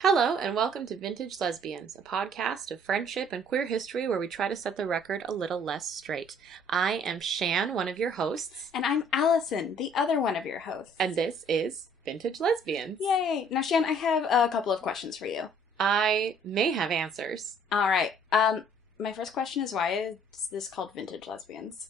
Hello, and welcome to Vintage Lesbians, a podcast of friendship and queer history where we try to set the record a little less straight. I am Shan, one of your hosts, And I'm Alison, the other one of your hosts. and this is Vintage Lesbians. Yay! Now, Shan, I have a couple of questions for you. I may have answers. All right. Um, my first question is why is this called Vintage Lesbians?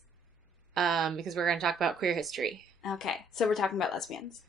Um, because we're going to talk about queer history. Okay, so we're talking about lesbians.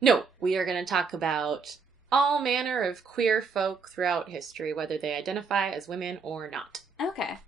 No, we are going to talk about all manner of queer folk throughout history, whether they identify as women or not. Okay.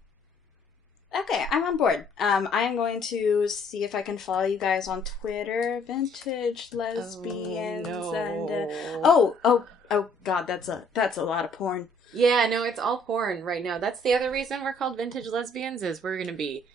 Okay, I'm on board. Um, I'm going to see if I can follow you guys on Twitter, Vintage Lesbians, oh, and uh, oh, oh, oh, God, that's a that's a lot of porn. Yeah, no, it's all porn right now. That's the other reason we're called vintage lesbians is we're gonna be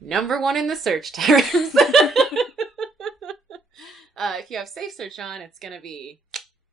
number one in the search terms. uh, if you have safe search on, it's gonna be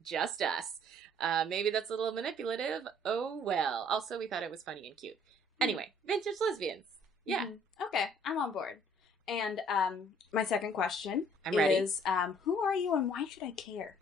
just us. Uh, maybe that's a little manipulative. Oh well. Also, we thought it was funny and cute. Anyway, vintage lesbians. Yeah, Mhm. Okay, I'm on board. And um, my second question I'm ready. is um, who are you and why should I care?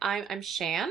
I'm I'm Shan,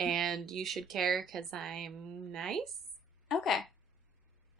and you should care because I'm nice. Okay.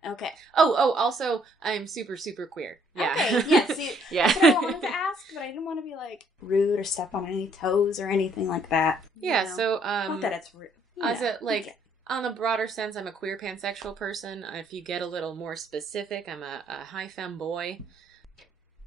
Okay. Oh, oh, also I'm super super queer. Yeah. Okay. Yeah. See, yeah. that's what I wanted to ask, but I didn't want to be like rude or step on any toes or anything like that. Yeah, know? so um not that it's rude. you as know. a like on a broader sense, I'm a queer pansexual person. If you get a little more specific, I'm a, a high femme boy.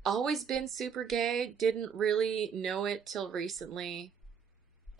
Always been super gay. Didn't really know it till recently.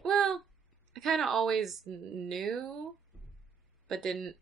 Well, I kind of always knew, but didn't.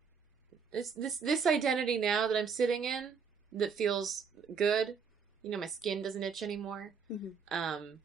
This this this identity now that I'm sitting in that feels good. You know, my skin doesn't itch anymore. Mhm. Um,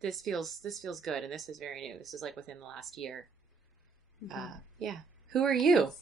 this feels this feels good, and this is very new. This is like within the last year. Mhm. Uh, yeah. Who are you?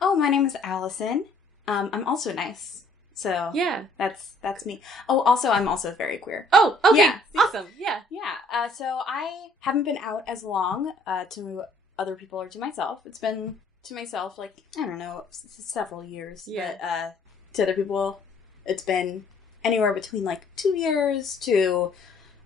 oh, my name is Alison. Um, I'm also nice. So Yeah. that's that's me. Oh, also I'm also very queer. Oh, okay. Yeah. Awesome. Yeah. Yeah. Uh, so I haven't been out as long uh, to other people or to myself. It's been to myself like I don't know several years. Yeah. But uh, to other people, it's been anywhere between like two years to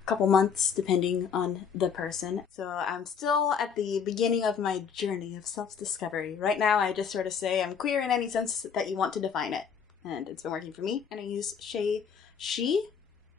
a couple months, depending on the person. So I'm still at the beginning of my journey of self discovery. Right now, I just sort of say I'm queer in any sense that you want to define it, and it's been working for me. And I use she, she.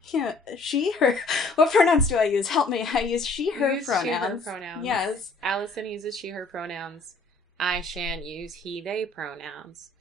Yeah, she, her. What pronouns do I use? Help me. I use she, her You use pronouns. She, her pronouns. Yes. Alison uses she, her pronouns. I, Shan, use he, they pronouns.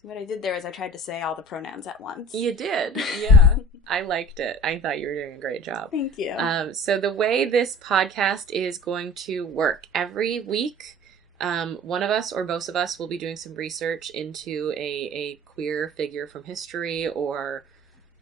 So what I did there is I tried to say all the pronouns at once. You did. Yeah. I liked it. I thought you were doing a great job. Thank you. Um, so the way this podcast is going to work every week, um, one of us or both of us will be doing some research into a, a queer figure from history or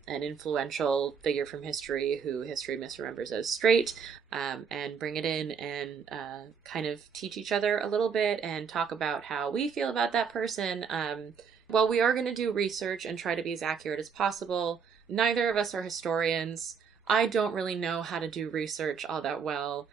an influential figure from history who history misremembers as straight, um, and bring it in and uh, kind of teach each other a little bit and talk about how we feel about that person. Um, while we are going to do research and try to be as accurate as possible, neither of us are historians. I don't really know how to do research all that well.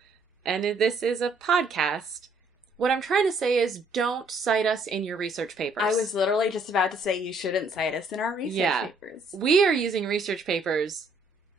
And this is a podcast. What I'm trying to say is don't cite us in your research papers. I was literally just about to say you shouldn't cite us in our research Yeah. papers. We are using research papers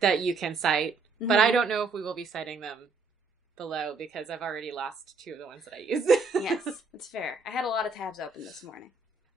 that you can cite, but Mhm. I don't know if we will be citing them below because I've already lost two of the ones that I use. yes, it's fair. I had a lot of tabs open this morning.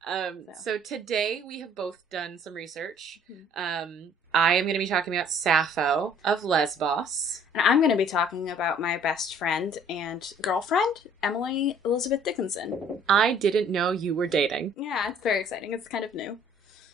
Um, So. so today we have both done some research. Mhm. Um, I am going to be talking about Sappho of Lesbos. And I'm going to be talking about my best friend and girlfriend, Emily Elizabeth Dickinson. I didn't know you were dating. Yeah, it's very exciting. It's kind of new.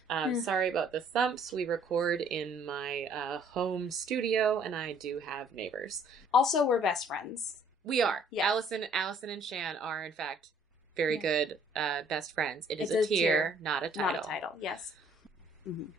Um, Hmm. Sorry about the thumps. We record in my uh, home studio, and I do have neighbors. Also, we're best friends. We are. Yeah. Alison, Alison, and Shan are in fact very Yeah. good uh, best friends. It is It's a, a tier, tier, not a title. Not a title. Yes.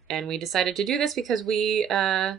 And we decided to do this because we uh,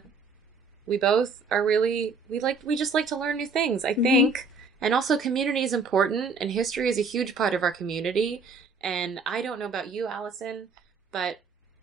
we both are really we like we just like to learn new things. I Mhm. think, and also community is important, and history is a huge part of our community. And I don't know about you, Alison, but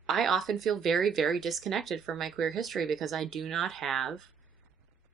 I often feel very, very disconnected from my queer history because I do not have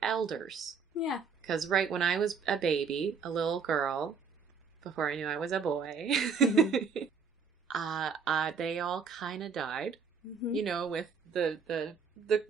elders. Yeah. Because right when I was a baby, a little girl, before I knew I was a boy, uh, uh, they all kind of died. Mhm. You know, with the the the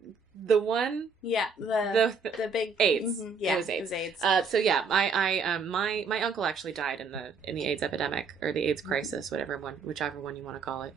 the one Yeah, the the, the big AIDS. Mhm, It was AIDS. AIDS. Uh, so yeah, my I um my my uncle actually died in the in the AIDS epidemic or the AIDS crisis, whatever one, whichever one you want to call it.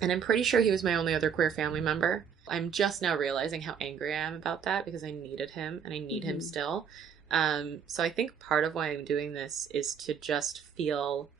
And I'm pretty sure he was my only other queer family member. I'm just now realizing how angry I am about that because I needed him and I need him Mhm. still. Um, so I think part of why I'm doing this is to just feel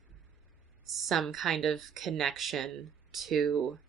some kind of connection to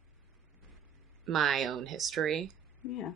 my own history. Yeah.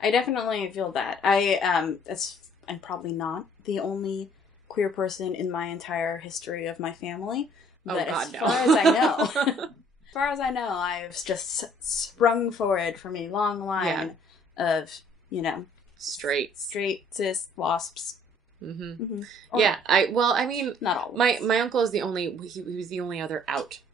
I definitely feel that. I um it's I'm probably not the only queer person in my entire history of my family. Oh But God, as no! far as I know, as far as I know, I've just sprung forward from a long line of, you know, Straight. straight cis wasps. hmm Mm-hmm. Yeah, I well, I mean, Not all. my my uncle is the only he, he was the only other out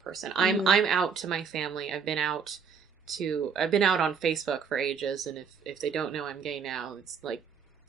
person. I'm Mhm. I'm out to my family. I've been out to I've been out on Facebook for ages, and if if they don't know I'm gay now, it's like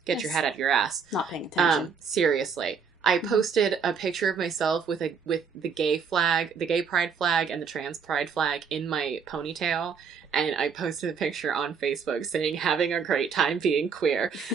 get your head out of your ass. not paying attention. Um, seriously. I Mhm. posted a picture of myself with a with the gay flag, the gay pride flag, and the trans pride flag in my ponytail, and I posted a picture on Facebook saying "having a great time being queer."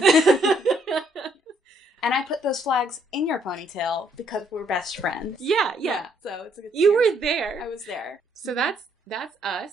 and I put those flags in your ponytail because we're best friends. yeah, yeah, So it's a good you series. were there. I was there. So that's that's us.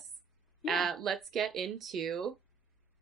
Yeah. Uh, let's get into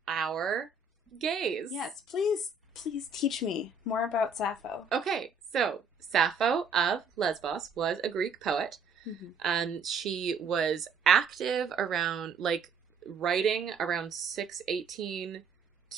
our gays. yes, please, please teach me more about Sappho. Okay, so Sappho of Lesbos was a Greek poet. Mhm. Um, she was active around like writing around 618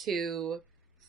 to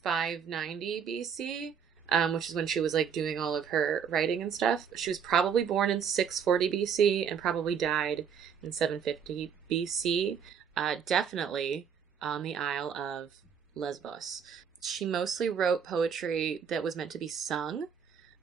590 BC. Um, which is when she was like doing all of her writing and stuff. She was probably born in 640 BC and probably died in 750 BC. Uh, definitely on the Isle of Lesbos. She mostly wrote poetry that was meant to be sung,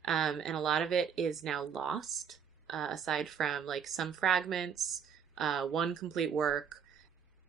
um, and a lot of it is now lost, uh, aside from like some fragments, uh, one complete work,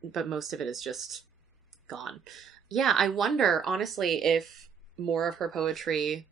but most of it is just gone. Yeah, I wonder, honestly, if more of her poetry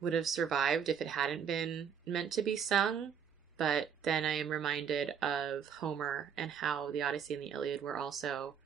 would have survived if it hadn't been meant to be sung. But then I am reminded of Homer and how the Odyssey and the Iliad were also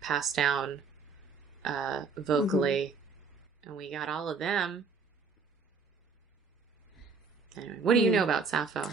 passed down uh, vocally, and we got all of them. Anyway, what do you know about Sappho?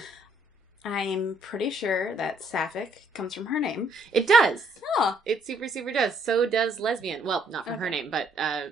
I'm pretty sure that Sapphic comes from her name. It does. Oh, It super super does. So does lesbian. Well, not from her Okay. name, but uh,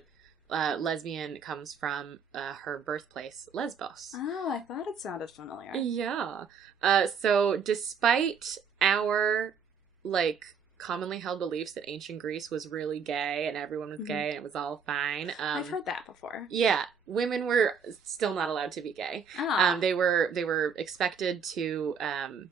uh, lesbian comes from uh, her birthplace, Lesbos. oh, I thought it sounded familiar. Yeah. Uh, so despite our like commonly held beliefs that ancient Greece was really gay and everyone was Mhm. gay and it was all fine. Um, I've heard that before. Yeah, women were still not allowed to be gay. Ah, Um, they were they were expected to um,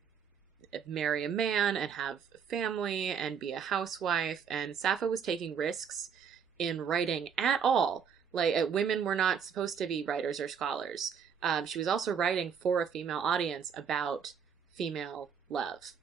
marry a man and have a family and be a housewife. And Sappho was taking risks in writing at all. Like uh, women were not supposed to be writers or scholars. Um, she was also writing for a female audience about female love.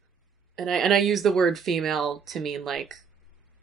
And I and I use the word female to mean like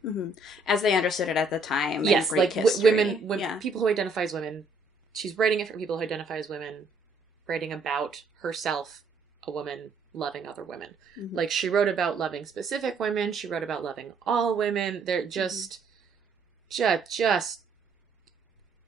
hmm as they understood it at the time. yes, like w- women, women Yeah. people who identify as women. She's writing it for people who identify as women, writing about herself, a woman loving other women. Mhm. Like she wrote about loving specific women. She wrote about loving all women. Mm-hmm. They're just, just, just.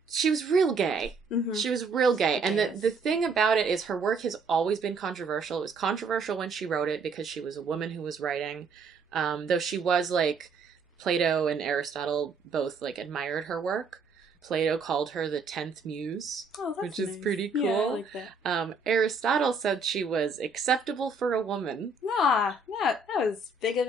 She was real gay. Mhm. She was real gay. And the, the thing about it is her work has always been controversial. It was controversial when she wrote it because she was a woman who was writing. Um, though she was like Plato and Aristotle both like admired her work. Plato called her the tenth muse. Oh, that's which is nice. pretty Yeah, I cool. like that. Um, Aristotle said she was acceptable for a woman. Ah, that that was big of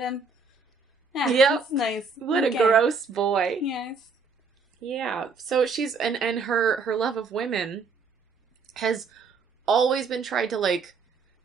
him. Yeah, Yep. that's nice. What Okay. a gross boy. Yes. Yeah. So she's and and her her love of women has always been tried to like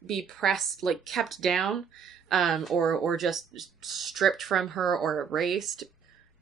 be pressed like kept down um or or just stripped from her or erased.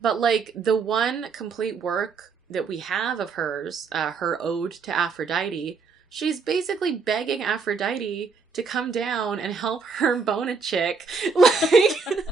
But like the one complete work that we have of hers, uh, her ode to Aphrodite, she's basically begging Aphrodite to come down and help her bone a chick. Like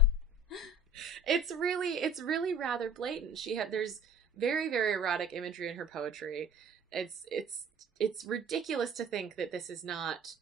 it's really it's really rather blatant. She had there's very very erotic imagery in her poetry. It's it's it's ridiculous to think that this is not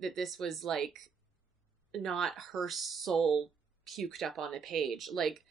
that this was like not her soul puked up on the page. Like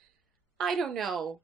I don't know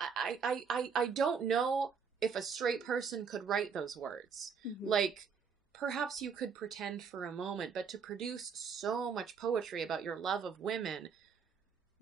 I, I, I, I don't know if a straight person could write those words. Mhm. Like, perhaps you could pretend for a moment, but to produce so much poetry about your love of women,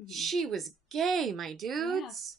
Mhm. she was gay, my dudes.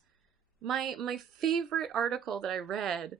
My my favorite article that I read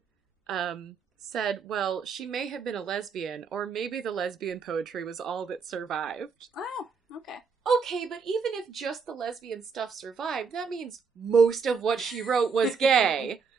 um said, well, she may have been a lesbian, or maybe the lesbian poetry was all that survived. Oh, okay. Okay, but even if just the lesbian stuff survived, that means most of what she wrote was gay.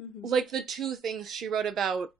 Mhm. like the two things she wrote about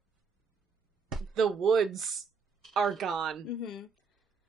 the woods are gone. hmm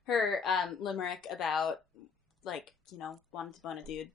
Her um, limerick about like you know wanting to bone a dude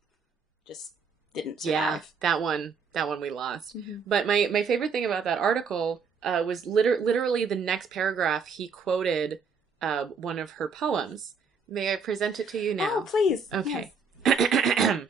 just didn't Yeah, that one, that one we lost. Mhm. But my my favorite thing about that article uh, was liter- literally the next paragraph. He quoted uh, one of her poems. May I present it to you now? Oh, please. Okay. I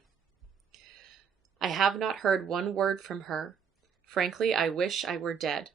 have not heard one word from her. Frankly, I wish I were dead.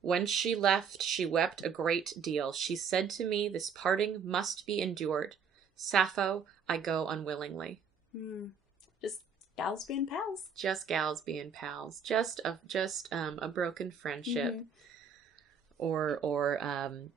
When she left, she wept a great deal. She said to me, This parting must be endured. Sappho, I go unwillingly. Mm. Just gals being pals. Just gals being pals. Just a just um a broken friendship. Mhm. Or or um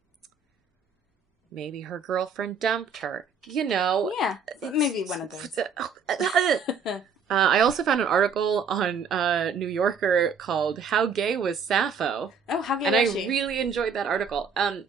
maybe her girlfriend dumped her. You know. Yeah, maybe one of those. Uh, I also found an article on uh, New Yorker called "How Gay Was Sappho," oh, how gay and I was she? really enjoyed that article. Um,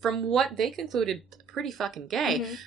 from what they concluded, pretty fucking gay. Mhm.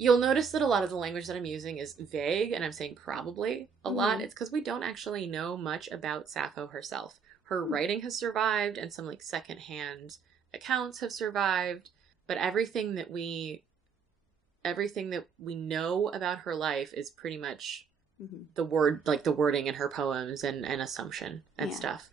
You'll notice that a lot of the language that I'm using is vague, and I'm saying probably a lot. Mhm. It's because we don't actually know much about Sappho herself. Her Hmm. writing has survived, and some like secondhand accounts have survived, but everything that we everything that we know about her life is pretty much Mhm. the word like the wording in her poems and, and assumption and Yeah. stuff.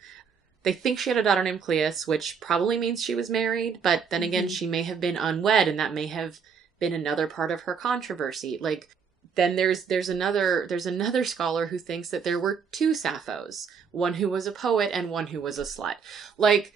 They think she had a daughter named Cleis, which probably means she was married, but then again, Mhm. she may have been unwed, and that may have been another part of her controversy. Like then there's there's another there's another scholar who thinks that there were two Sapphos, one who was a poet and one who was a slut. Like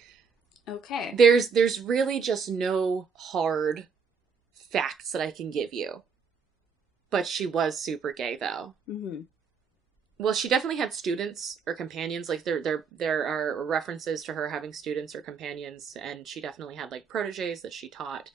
Okay. there's there's really just no hard facts that I can give you. But she was super gay though. Mm-hmm. Well, she definitely had students or companions. Like there, there, there are references to her having students or companions, and she definitely had like proteges that she taught.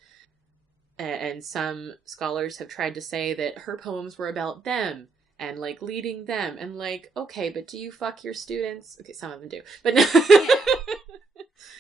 And some scholars have tried to say that her poems were about them and like leading them. And like, okay, but do you fuck your students? Okay, some of them do, but no.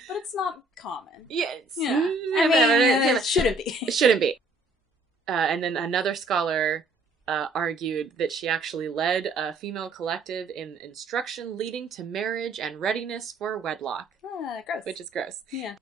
But it's not common. yeah, it's- Yeah. I mean, it shouldn't be. it shouldn't be. Uh, and then another scholar uh, argued that she actually led a female collective in instruction leading to marriage and readiness for wedlock, Ah, gross. which is gross. yeah.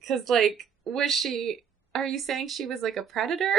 Because, like, was she. Are you saying she was like a predator?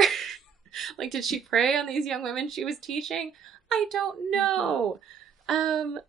like, did she prey on these young women she was teaching? I don't know. Um,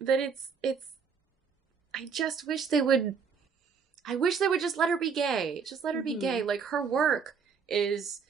but it's. it's. I just wish they would. I wish they would just let her be gay. Just let her be gay. Like, her work is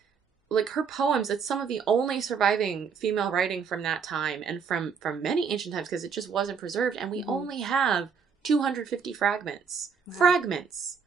like her poems it's some of the only surviving female writing from that time and from from many ancient times because it just wasn't preserved and we Mhm. only have 250 fragments Wow. fragments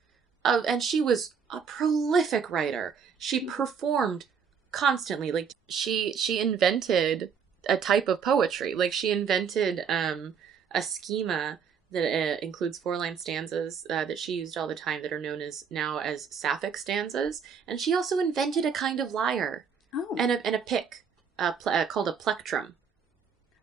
of and she was a prolific writer she Mm-hmm. performed constantly like she she invented a type of poetry like she invented um a schema that uh, includes four line stanzas uh, that she used all the time that are known as now as sapphic stanzas and she also invented a kind of lyre Oh, and a, and a pick uh, uh, called a plectrum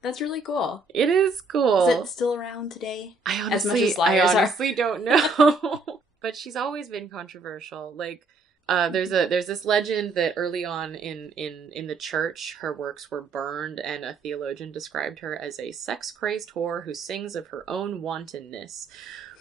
that's really cool. it is cool Is it still around today? I As honestly, much as liars I are. honestly don't know. but she's always been controversial. Like, uh, there's a there's this legend that early on in in in the church, her works were burned, and a theologian described her as a sex crazed whore who sings of her own wantonness,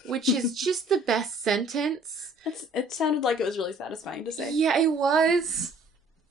which is just the best sentence. It's, it sounded like it was really satisfying to say. Yeah, it was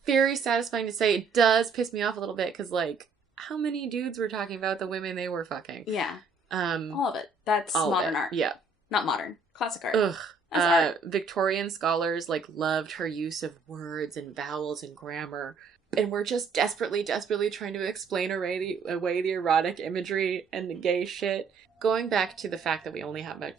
very satisfying to say. It does piss me off a little bit because like. How many dudes were talking about the women they were fucking? Yeah, Um, all of it. That's modern art. Yeah, Not modern. Classic art. Ugh. Uh. Victorian scholars like loved her use of words and vowels and grammar, and we're just desperately, desperately trying to explain away the, away the erotic imagery and the gay shit. Going back to the fact that we only have about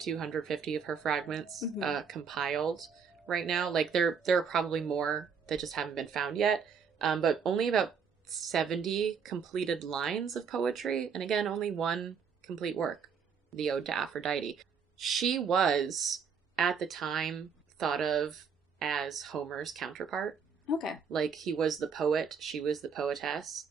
250 of her fragments Mhm. uh, compiled right now, like there there are probably more that just haven't been found yet, um, but only about 70 completed lines of poetry, and again, only one complete work, the Ode to Aphrodite. She was, at the time, thought of as Homer's counterpart. Okay. Like he was the poet, she was the poetess.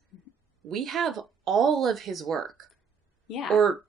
We have all of his work, Yeah. or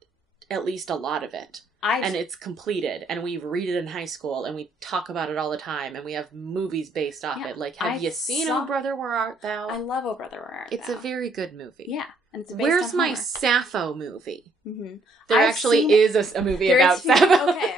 at least a lot of it, I and it's completed, and we read it in high school, and we talk about it all the time, and we have movies based off Yeah, it. Like, have I you seen saw- Oh Brother Where Art Thou? I love Oh Brother Where Art Thou. it's a very good movie. yeah, and it's based Where's my. Sappho movie? Mhm. There I've actually seen- is a movie There about is- Sappho. okay.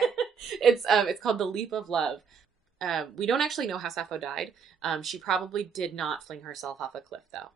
It's um it's called The Leap of Love. Um, we don't actually know how Sappho died. Um, she probably did not fling herself off a cliff though,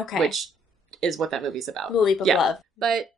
Okay. which is what that movie's about. the leap of yeah. love. But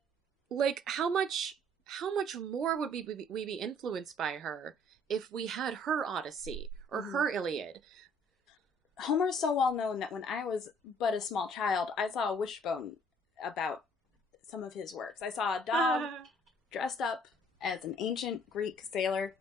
like, how much how much more would we be, we be influenced by her if we had her Odyssey or Mhm. her Iliad? Homer's so well known that when I was but a small child, I saw a wishbone about some of his works. I saw a dog dressed up as an ancient Greek sailor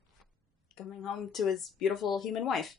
coming home to his beautiful human wife.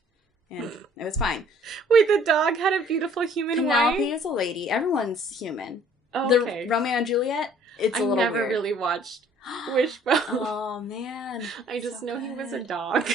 And it was fine. Wait, the dog had a beautiful human Penelope wife. is a lady. Everyone's human. Oh, The okay. Romeo and Juliet, it's a I little bit. I never weird. really watched Wishbone. oh man. I just So know he was a dog.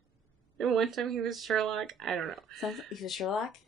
and one time he was Sherlock. I don't know. Sounds he was Sherlock.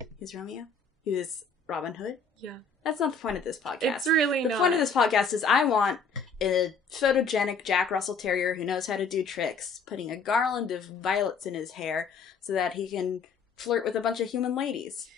He was Romeo. He was Robin Hood. Yeah. That's not the point of this podcast. It's really the not. point of this podcast is I want a photogenic Jack Russell Terrier who knows how to do tricks, putting a garland of violets in his hair so that he can flirt with a bunch of human ladies.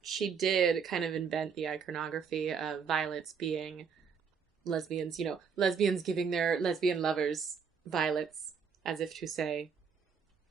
she did kind of invent the iconography of violets being lesbians, you know, lesbians giving their lesbian lovers violets as if to say,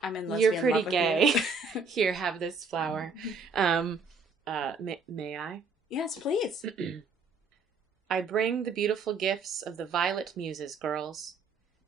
I'm in You're pretty gay. you. Here, have this flower. Um, uh, may, may I? yes, please. I bring the beautiful gifts of the violet muses, girls.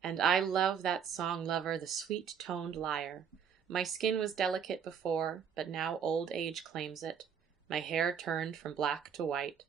And I love that song lover, the sweet toned lyre. My skin was delicate before, but now old age claims it. My hair turned from black to white.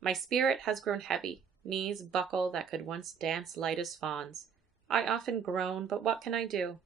My spirit has grown heavy, knees buckle that could once dance light as fawns. I often groan, but what can I do?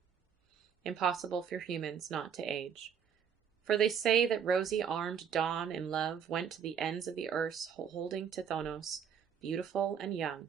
Impossible for humans not to age. For they say that rosy armed dawn in love went to the ends of the earth holding Tithonus, beautiful and young,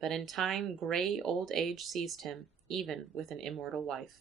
but in time gray old age seized him, even with an immortal wife.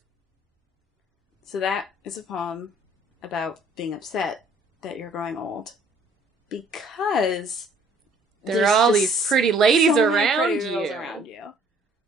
So that is a poem about being upset that you're growing old because There are all these pretty ladies so around pretty you. around you.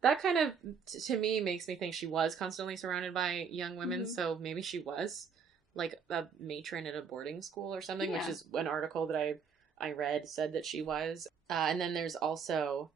That kind of, t- to me, makes me think she was constantly surrounded by young women, Mhm. so maybe she was like a matron at a boarding school or something, Yeah. which is an article that I I read said that she was. Uh, and then there's also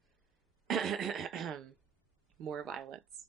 more violence.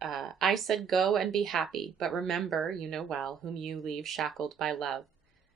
Uh, I said, Go and be happy, but remember, you know well, whom you leave shackled by love.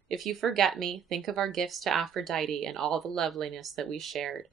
If you forget me, think of our gifts to Aphrodite and all the loveliness that we shared.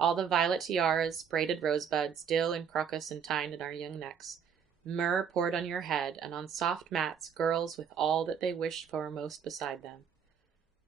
All the violet tiaras, braided rosebuds, dill and crocus and entwined in our young necks. Myrrh poured on your head, and on soft mats, girls with all that they wished for most beside them.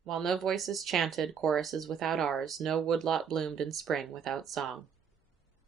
While no voices chanted choruses without ours, no woodlot bloomed in spring without song.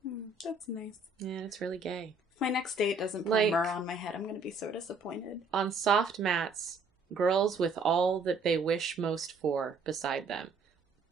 Hmm, that's nice. Yeah, it's really gay. If my next date doesn't put Like- myrrh on my head, I'm gonna be so disappointed. On soft mats, girls with all that they wish most for beside them.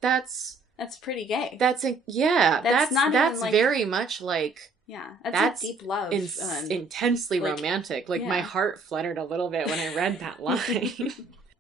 That's That's pretty gay. that's a yeah. That's That's not that's, like- very much like yeah, that's, that's deep love. in- um, intensely like, romantic. Like my heart fluttered a little bit when I read that line.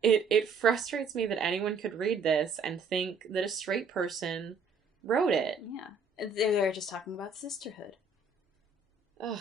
it it frustrates me that anyone could read this and think that a straight person wrote it. yeah, they're, they're just talking about sisterhood. Ugh.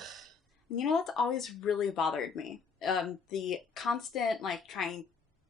You know that's always really bothered me. Um, the constant like trying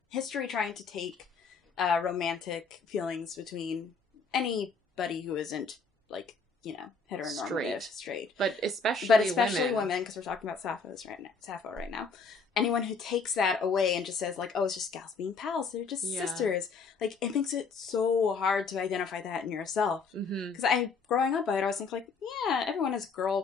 history trying to take uh, romantic feelings between anybody who isn't like you know heteronormative Straight. straight. But especially but especially women. because we're talking about Sappho's right now. Sappho right now. Anyone who takes that away and just says like, "Oh, it's just gals being pals. They're just Yeah. sisters," like it makes it so hard to identify that in yourself. Because I, growing up, I'd always think like, "Yeah, everyone has girl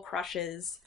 crushes."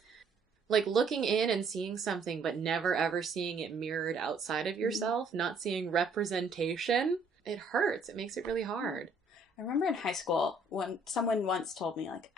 Like looking in and seeing something, but never ever seeing it mirrored outside Mm-hmm. of yourself, not seeing representation. It hurts. It makes it really hard. I remember in high school when someone once told me like,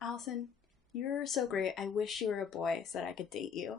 "Alison, you're so great. I wish you were a boy so that I could date you."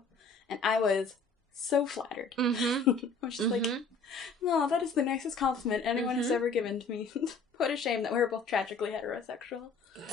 And I was so flattered. Mm-hmm. I'm just like, no, that is the nicest compliment anyone has Mhm. ever given to me. what a shame that we're both tragically heterosexual.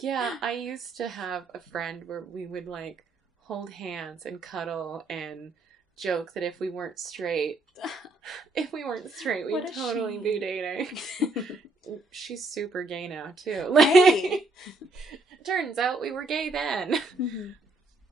Yeah, I used to have a friend where we would like hold hands and cuddle and joke that if we weren't straight, if we weren't straight, we'd totally shame. be dating. She's super gay now too. Hey. turns out we were gay then. Mhm.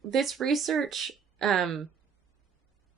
This research, um,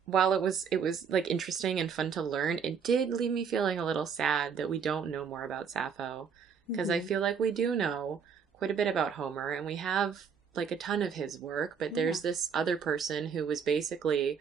while it was it was like interesting and fun to learn, it did leave me feeling a little sad that we don't know more about Sappho because I Mhm. feel like we do know quite a bit about Homer and we have like a ton of his work, but there's this other person who was basically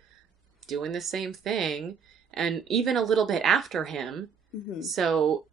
doing the same thing and even a little bit after him. Mhm. So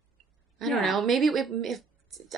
I don't know, maybe if, if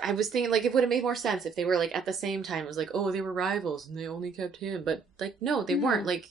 I was thinking like it would have made more sense if they were like at the same time. It was like, oh, they were rivals and they only kept him, but like no, they No. weren't. Like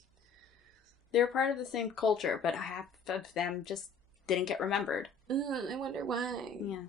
They're part of the same culture, but half of them just didn't get remembered. "Uh, I wonder why. Yeah.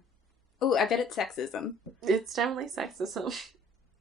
Oh, I bet it's sexism. It's definitely sexism.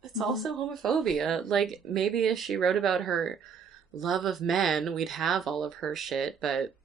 It's Mhm. also homophobia. Like maybe if she wrote about her love of men, we'd have all of her shit. But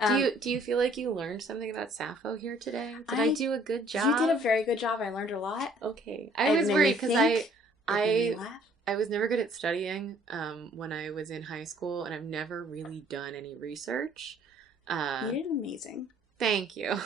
do Um, you do you feel like you learned something about Sappho here today? Did I, I- do a good job? You did a very good job. I learned a lot. okay. I It was worried because I think. It made me I laugh. I was never good at studying um, when I was in high school, and I've never really done any research. Uh, you did amazing. Thank you.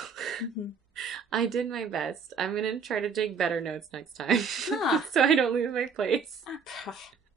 I did my best. I'm gonna try to take better notes next time, Huh. so I don't lose my place.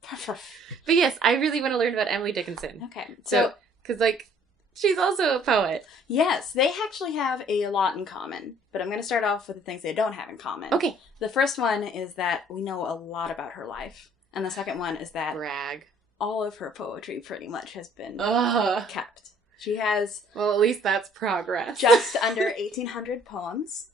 But yes, I really want to learn about Emily Dickinson okay, So- so because, like, she's also a poet. yes, they actually have a lot in common. But I'm going to start off with the things they don't have in common. Okay, The first one is that we know a lot about her life, and the second one is that brag. all of her poetry pretty much has been Ugh. kept. She has Well, at least that's progress. just under 1,800 poems.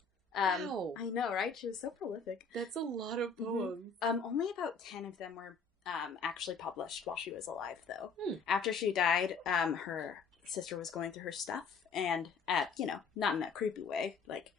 Um, Wow. I know, right? She was so prolific. That's a lot of poems. Um, only about 10 of them were um, actually published while she was alive, though. Hmm. After she died, um, her sister was going through her stuff, and at, you know, not in that creepy way, like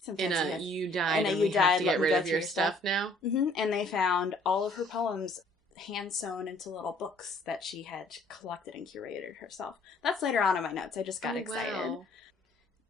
sometimes In you a have- you died in a and you we have died, to get rid of your stuff, stuff. now. hmm And they found all of her poems hand sewn into little books that she had collected and curated herself. That's later on in my notes. I just got Oh, excited. wow.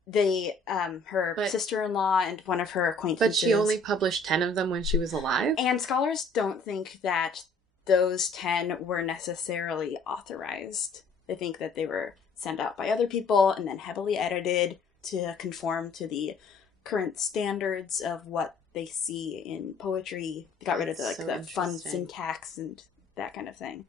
They, um, her sister-in-law and one of her acquaintances. But she only published 10 of them when she was alive? And scholars don't think that those 10 were necessarily authorized. I think that they were sent out by other people and then heavily edited to conform to the current standards of what they see in poetry. They got rid of the, like So the fun syntax and that kind of thing.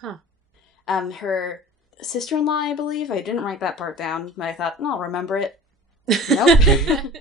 Huh. Um, her sister-in-law, I believe. I didn't write that part down, but I thought, oh, I'll remember it. Nope.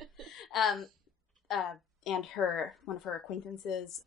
um, uh, and her one of her acquaintances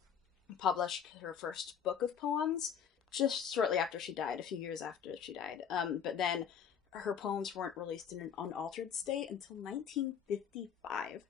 published her first book of poems just shortly after she died, a few years after she died. Um, but then her poems weren't released in an unaltered state until 1955.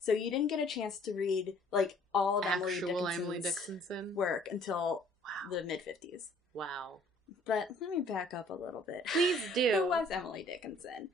So you didn't get a chance to read like all of Emily Actual Dickinson's Emily Dickinson? work until Wow. the mid 50s. Wow. But let me back up a little bit. Please do. Who was Emily Dickinson?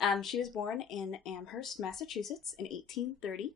Um, she was born in Amherst, Massachusetts in 1830.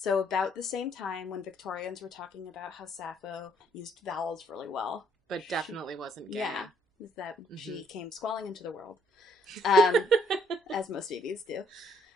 So, about the same time when Victorians were talking about how Sappho used vowels really well. But definitely wasn't gay. Yeah. Is that she Mhm. came squalling into the world, um, as most babies do.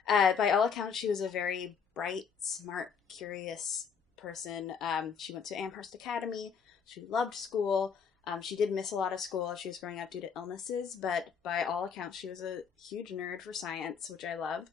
Uh, by all accounts, she was a very bright, smart, curious person. Um, she went to Amherst Academy. She loved school. Um, she did miss a lot of school as she was growing up due to illnesses, but by all accounts, she was a huge nerd for science, which I love.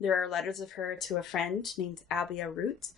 There are letters of her to a friend named Abiah Root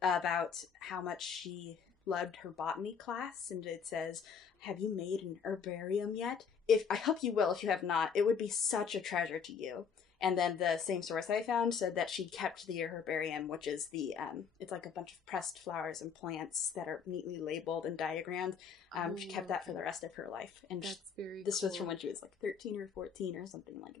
about how much she loved her botany class, and it says, "Have you made an herbarium yet? If I hope you will. If you have not, it would be such a treasure to you." And then the same source I found said that she kept the herbarium, which is the um, it's like a bunch of pressed flowers and plants that are neatly labeled and diagrammed. Um, she Oh, kept that for the rest of her life, and sh- That's very this was from when she was like thirteen or fourteen or something like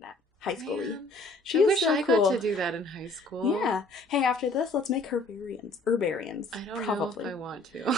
that, high school. She I is wish so I cool. got to do that in high school. Yeah. Hey, after this, let's make herbariums. Herbariums. I don't Probably. know if I want to.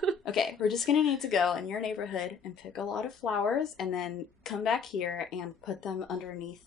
Okay, we're just gonna need to go in your neighborhood and pick a lot of flowers, and then come back here and put them underneath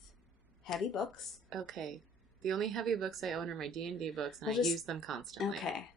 heavy books. okay. The only heavy books I own are my D and D books, and We'll I just- use them constantly. Okay.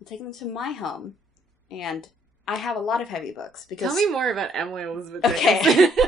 I'll take them to my home, and I have a lot of heavy books because Tell me more about Emily Elizabeth. Okay.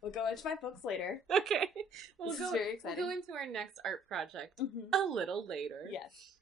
We'll go into my books later. okay. We'll This go, is very we'll go into our next art project mm-hmm. a little later. Yes.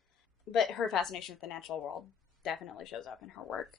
But her fascination with the natural world definitely shows up in her work.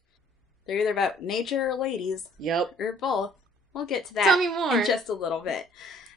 They're either about nature or ladies, Yep. or both. We'll get to that Tell me more. in just a little bit.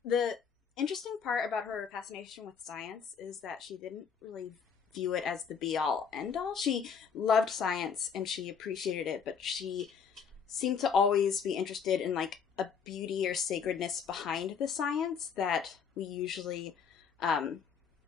The interesting part about her fascination with science is that she didn't really view it as the be all end all. She loved science and she appreciated it, but she seemed to always be interested in like a beauty or sacredness behind the science that we usually um,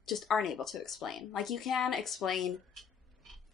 just aren't able to explain. Like you can explain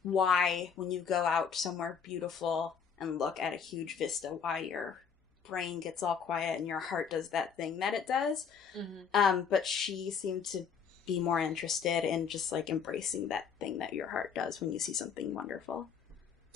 why when you go out somewhere beautiful and look at a huge vista, why your brain gets all quiet and your heart does that thing that it does. Mhm. Um, but she seemed to be more interested in just like embracing that thing that your heart does when you see something wonderful.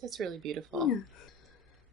That's really beautiful. Yeah.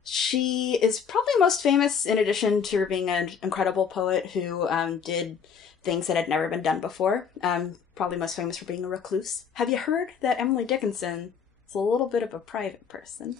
She is probably most famous in addition to being an incredible poet who um, did things that had never been done before. Um, probably most famous for being a recluse. Have you heard that Emily Dickinson is a little bit of a private person?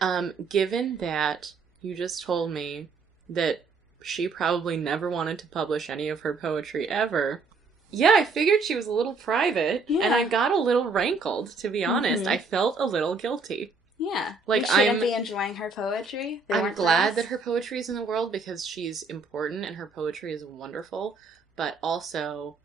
Um, given that you just told me that she probably never wanted to publish any of her poetry ever. Yeah, I figured she was a little private, and I got a little rankled, to be honest. Mhm. I felt a little guilty. Yeah, Like, shouldn't I'm- be enjoying her poetry. They I'm glad nice. that her poetry is in the world because she's important and her poetry is wonderful, but also,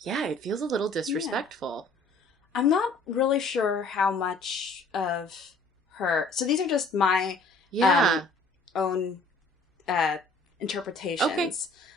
yeah, it feels a little disrespectful. I'm not really sure how much of her. So these are just my Yeah. own uh, interpretations. Okay.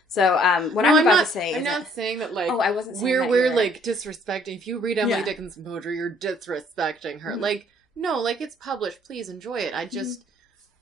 So um, what No, I'm about not, to say I'm is not saying that like oh, I wasn't. We're we're like disrespecting. If you read Emily Yeah. Dickinson poetry, you're disrespecting her. Mhm. Like no, like it's published. Please enjoy it. I Mm-hmm. just,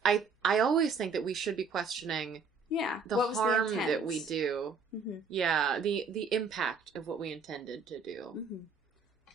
I I always think that we should be questioning yeah. the what harm the that we do. hmm Yeah, the the impact of what we intended to do. hmm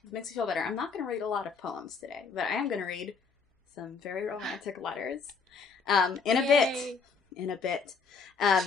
It makes me feel better. I'm not going to read a lot of poems today, but I am going to read some very romantic letters. Um, in a bit. In a bit. Um,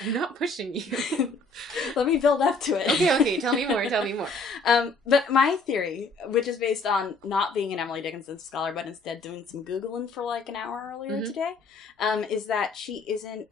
I'm not pushing you. let me build up to it. okay, okay. Tell me more. Tell me more. Um, but my theory, which is based on not being an Emily Dickinson scholar, but instead doing some Googling for like an hour earlier Mhm. today, um, is that she isn't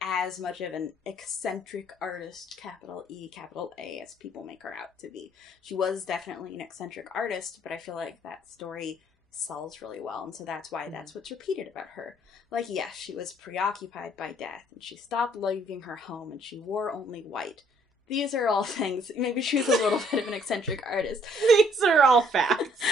as much of an eccentric artist, capital E, capital A, as people make her out to be. She was definitely an eccentric artist, but I feel like that story sells really well, and so that's why that's what's repeated about her. Like, yes, she was preoccupied by death, and she stopped leaving her home, and she wore only white. These are all things. Maybe she was a little bit of an eccentric artist. These are all facts.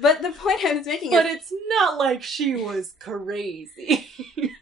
But the point I was making But is it's not like she was crazy.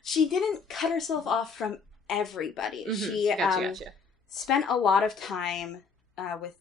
she didn't cut herself off from everybody. She Mm-hmm. gotcha, um, gotcha. spent a lot of time uh, with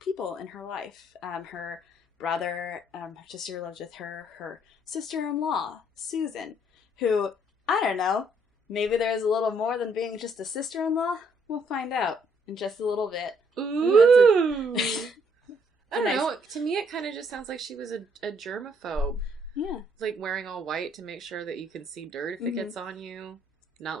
people in her life. Um, her brother, um, her sister lived with her, her sister in law, Susan, who, I don't know, maybe there's a little more than being just a sister in law. We'll find out in just a little bit. Ooh. I don't nice- know. To me, it kind of just sounds like she was a, a germaphobe. Yeah. Like wearing all white to make sure that you can see dirt if it Mhm. gets on you. Not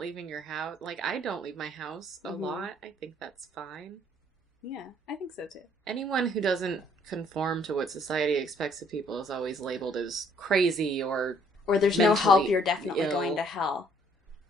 leaving your house. Like, I don't leave my house a Mhm. lot. I think that's fine. Yeah, I think so too. Anyone who doesn't conform to what society expects of people is always labeled as crazy or Or there's no help, you're definitely ill. going to hell.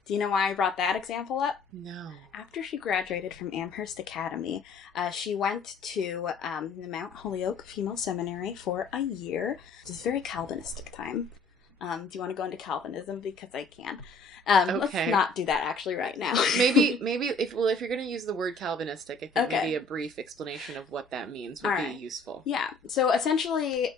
Do you know why I brought that example up? no. After she graduated from Amherst Academy, uh, she went to um, the Mount Holyoke Female Seminary for a year. It was a very Calvinistic time. Um, do you want to go into Calvinism? Because I can. Um, Okay. Let's not do that actually right now. maybe maybe if well if you're going to use the word Calvinistic, I think Okay. maybe a brief explanation of what that means would All be right. useful. Yeah. So essentially,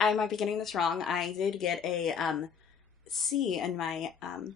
I might be getting this wrong. I did get a um, C in my um,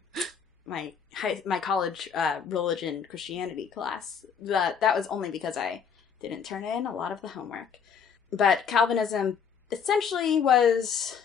my high, my college uh, religion Christianity class. But that was only because I didn't turn in a lot of the homework. But Calvinism essentially was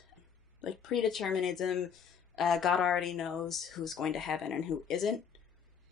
like predeterminism. Uh, God already knows who's going to heaven and who isn't,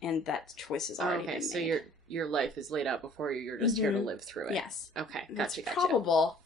and that choice is already okay, so made. your your life is laid out before you. You're just here to Mhm. live through it. yes. Okay, And gotcha, it's gotcha. probable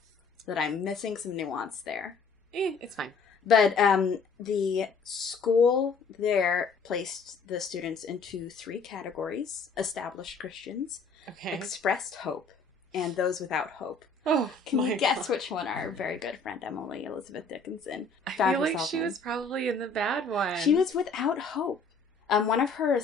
that I'm missing some nuance there. Eh, it's fine. But um, the school there placed the students into three categories established Christians, Okay. expressed hope, and those without hope. Oh, Can you guess God. which one our very good friend Emily Elizabeth Dickinson? I feel like she in? was probably in the bad one. She was without hope. Um, one of her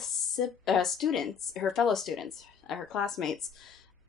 uh, students, her fellow students, uh, her classmates,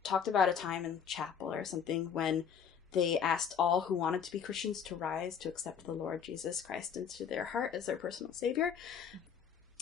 talked about a time in chapel or something when they asked all who wanted to be Christians to rise to accept the Lord Jesus Christ into their heart as their personal savior.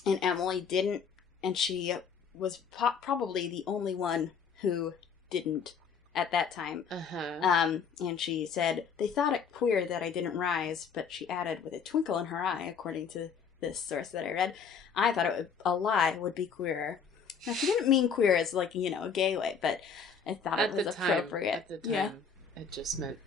And Emily didn't, and she was po- probably the only one who didn't at that time. Uh huh. Um, and she said, They thought it queer that I didn't rise, but she added with a twinkle in her eye, according to this source that I read, I thought it would, a lie would be queerer. Now, she didn't mean queer as, like, you know, a gay way, but I thought at it was time, appropriate. at the time, Yeah. it just meant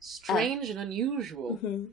strange and unusual. Mhm.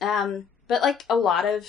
Um, but, like, a lot of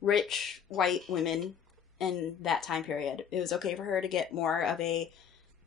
rich white women in that time period, it was okay for her to get more of a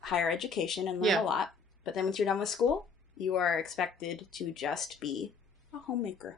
higher education and learn Yeah. a lot. But then once you're done with school, you are expected to just be a homemaker.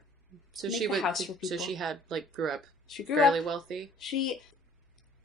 So Make she would. house for So she had like grew up She grew fairly up. wealthy. She.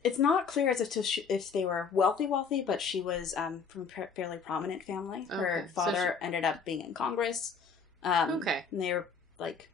It's not clear as if to sh- if they were wealthy, wealthy, but she was um, from a fa- fairly prominent family. Her Okay, so father ended up being in Congress. Um, Okay. and they were like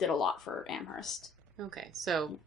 did a lot for Amherst. Okay, so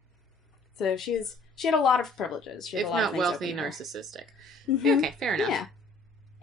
So she was she had a lot of privileges. She had if a lot not wealthy, to narcissistic. Mhm. Okay, fair enough. Yeah,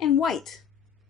and white,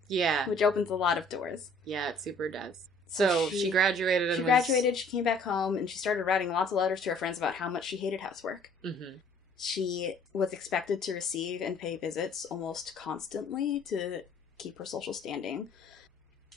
Yeah, which opens a lot of doors. yeah, it super does. So she, She- graduated and She was- graduated. She came back home, and she started writing lots of letters to her friends about how much she hated housework. Mhm. She was expected to receive and pay visits almost constantly to keep her social standing.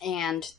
And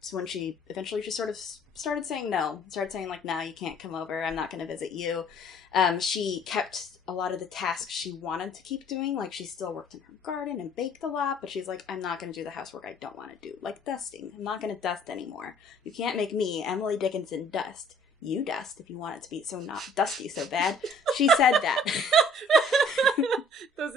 that's when she eventually just sort of started saying no. Started saying, like, no, you can't come over. I'm not going to visit you. Um, she kept a lot of the tasks she wanted to keep doing. Like, she still worked in her garden and baked a lot, but she's like, I'm not going to do the housework I don't want to do. Like dusting. I'm not going to dust anymore. You can't make me, Emily Dickinson, dust. You dust if you want it to be so not dusty so bad. She said that. Those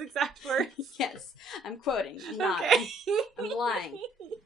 exact words. yes, I'm quoting. I'm not. Okay. I'm lying.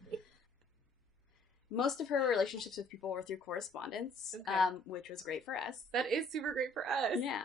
Most of her relationships with people were through correspondence, Okay. um, which was great for us. That is super great for us. Yeah.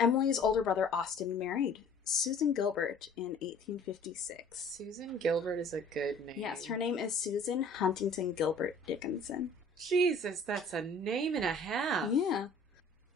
Emily's older brother Austin married Susan Gilbert in 1856. Susan Gilbert is a good name. Yes, her name is Susan Huntington Gilbert Dickinson. Jesus, that's a name and a half. Yeah.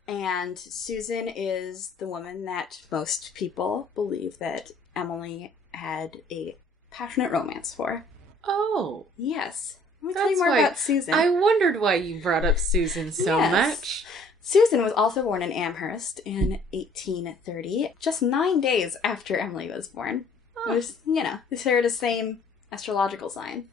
And Susan is the woman that most people believe that Emily had a passionate romance for. Oh, Yes. Let me tell you more why about Susan. I wondered why you brought up Susan so Yes. much. Susan was also born in Amherst in 1830, just nine days after Emily was born. Oh. Was, you know, they share the same astrological sign.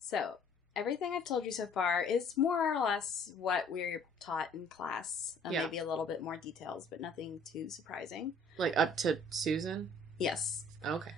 So, everything I've told you so far is more or less what we're taught in class. Uh, Yeah. Maybe a little bit more details, but nothing too surprising. Like up to Susan? Yes. Okay.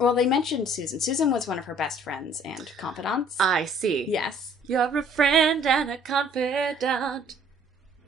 Well, they mentioned Susan. Susan was one of her best friends and confidants. I see. yes. You're a friend and a confidant.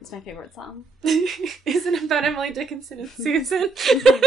It's my favorite song. Isn't it about Emily Dickinson and Susan?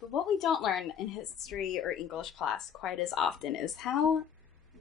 But what we don't learn in history or English class quite as often is how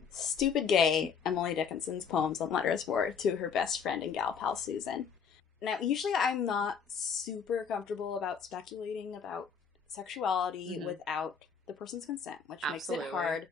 stupid gay Emily Dickinson's poems and letters were to her best friend and gal pal Susan. Now, usually I'm not super comfortable about speculating about sexuality Mhm. without the person's consent, which Absolutely. makes it hard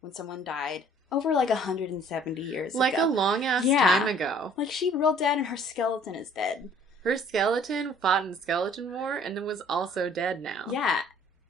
when someone died over like 170 years ago. like ago. a long ass Yeah. time ago. like she real dead and her skeleton is dead. Her skeleton fought in the skeleton war and then was also dead now. Yeah.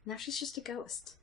Now she's just a ghost.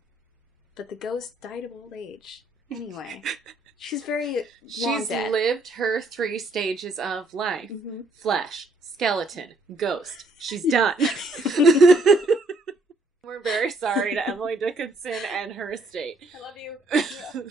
But the ghost died of old age. Anyway, she's very She's dead. lived her three stages of life. Mhm. Flesh, skeleton, ghost. She's done. We're very sorry to Emily Dickinson and her estate. I love you.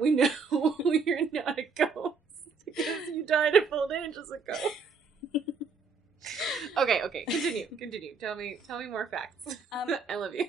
we know you're not a ghost because you died of old age as a ghost. okay, okay, continue, continue. Tell me, tell me more facts. Um, I love you.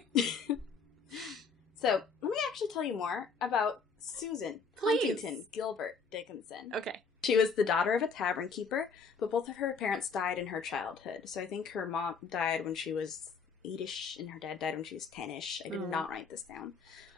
so let me actually tell you more about Susan Please. Huntington Gilbert Dickinson. Okay. She was the daughter of a tavern keeper, but both of her parents died in her childhood. So I think her mom died when she was eight-ish, and her dad died when she was ten-ish. I did Oh. not write this down.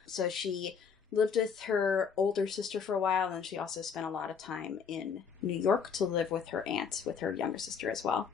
So she lived with her older sister for a while, and she also spent a lot of time in New York to live with her aunt, with her younger sister as well.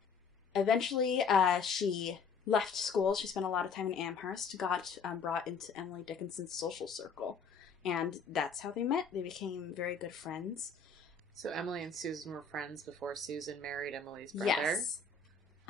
Eventually, uh, she left school. She spent a lot of time in Amherst, got um, brought into Emily Dickinson's social circle. And that's how they met. They became very good friends. So Emily and Susan were friends before Susan married Emily's brother. Yes.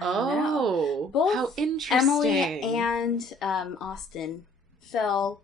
Oh, Both how interesting. Emily and um, Austin fell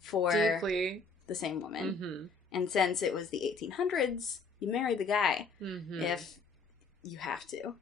for deeply. the same woman. Mm-hmm. And since it was the 1800s, you marry the guy Mm-hmm. if you have to.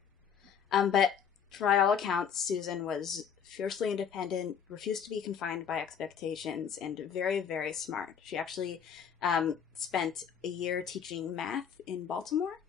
Um, but by all accounts, Susan was fiercely independent, refused to be confined by expectations, and very, very smart. She actually um, spent a year teaching math in Baltimore,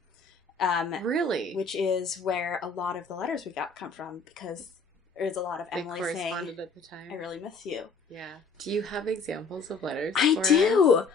um, really, which is where a lot of the letters we got come from because there's a lot of Emily saying, at the time. I really miss you. yeah. Do you have examples of letters? I do! us?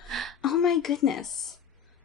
Oh my goodness.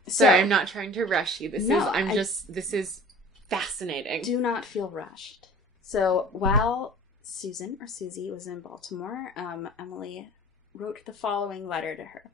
Sorry, So- I'm not trying to rush you. This No, is. I'm I- just. This is fascinating. Do not feel rushed. So while Susan or Susie was in Baltimore, um, Emily wrote the following letter to her.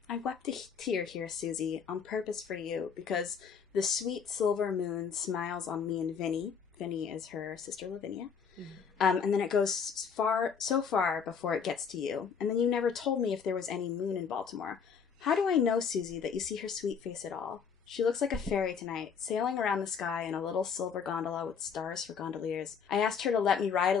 I wept a tear here, Susie, on purpose for you, because the sweet silver moon smiles on me and Vinny. Vinny is her sister Lavinia. Mhm. Um, and then it goes far, so far before it gets to you. And then you never told me if there was any moon in Baltimore. How do I know, Susie, that you see her sweet face at all? She looks like a fairy tonight, sailing around the sky in a little silver gondola with stars for gondoliers. I asked her to let me ride a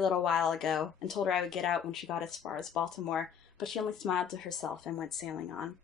little while ago and told her I would get out when she got as far as Baltimore, but she only smiled to herself and went sailing on.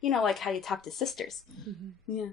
You know, like how you talk to sisters. Mhm. Yeah.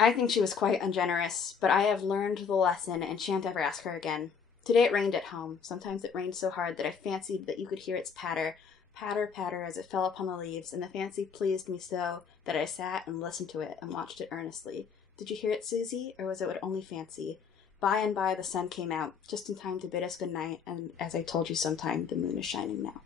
I think she was quite ungenerous, but I have learned the lesson and shan't ever ask her again. Today it rained at home. Sometimes it rained so hard that I fancied that you could hear its patter, patter, patter as it fell upon the leaves, and the fancy pleased me so that I sat and listened to it and watched it earnestly. Did you hear it, Susie, or was it only fancy? By and by the sun came out, just in time to bid us good night, and as I told you sometime, the moon is shining now.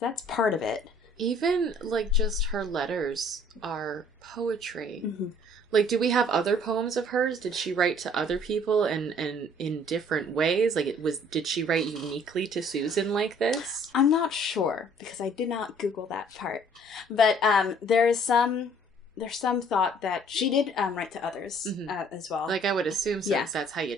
That's part of it. Even like just her letters are poetry. Mhm. Like, do we have other poems of hers? Did she write to other people and and in different ways? Like, it was did she write uniquely to Susan like this? I'm not sure because I did not Google that part, but um, there is some there's some thought that she did um, write to others Mhm. uh, as well. Like, I would assume since Yeah. that's how you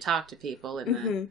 talk to people in the Mhm.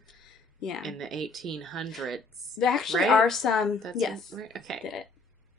yeah, in the eighteen hundreds. there actually right? are some. That's yes, right. Okay. did it.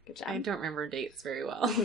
Good job. I don't remember dates very well.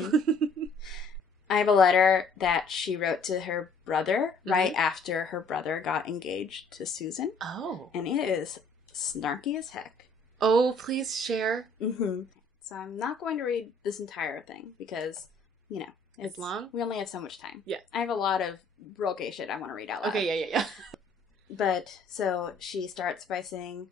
I have a letter that she wrote to her brother Mm-hmm. right after her brother got engaged to Susan, oh. and it is snarky as heck. Oh, please share. Mm-hmm. So I'm not going to read this entire thing because, you know, It's long? We only have so much time. Yeah. I have a lot of real gay shit I want to read out loud. Okay, yeah, yeah, yeah. But so she starts by saying,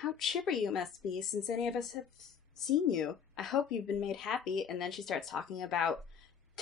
"How chipper you must be since any of us have seen you. I hope you've been made happy." And then she starts talking about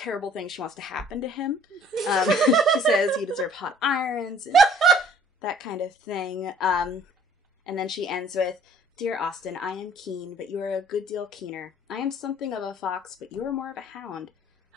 terrible things she wants to happen to him. Um, she says you deserve hot irons and that kind of thing. Um, and then she ends with, Dear Austin, I am keen, but you are a good deal keener. I am something of a fox, but you are more of a hound.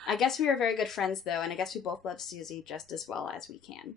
I guess we are very good friends, though, and I guess we both love Susie just as well as we can.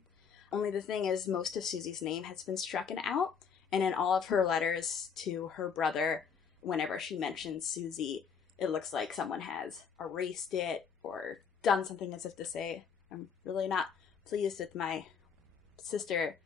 Only the thing is, most of Susie's name has been strucken out, and in all of her letters to her brother, whenever she mentions Susie, it looks like someone has erased it or done something as if to say, I'm really not pleased with my sister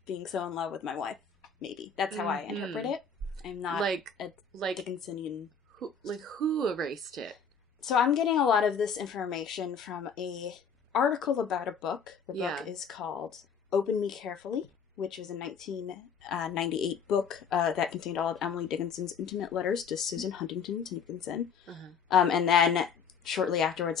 being so in love with my wife. Maybe. That's how I Mhm. interpret it. I'm not like, a like Dickinsonian who, like who erased it? so I'm getting a lot of this information from a article about a book. The book is called "Open Me Carefully," which was a 1998 book uh, that contained all of Emily Dickinson's intimate letters to Susan Huntington Dickinson. Uh-huh. Um, and then shortly afterwards,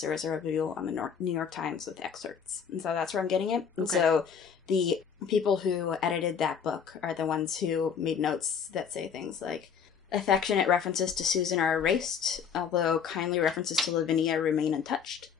there was a review on the New York Times with excerpts, and so that's where I'm getting it. And Okay. so the people who edited that book are the ones who made notes that say things like. Affectionate references to Susan are erased, although kindly references to Lavinia remain untouched.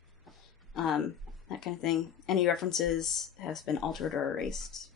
Um, that kind of thing. Any references has been altered or erased.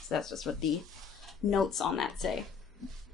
So that's just what the notes on that say.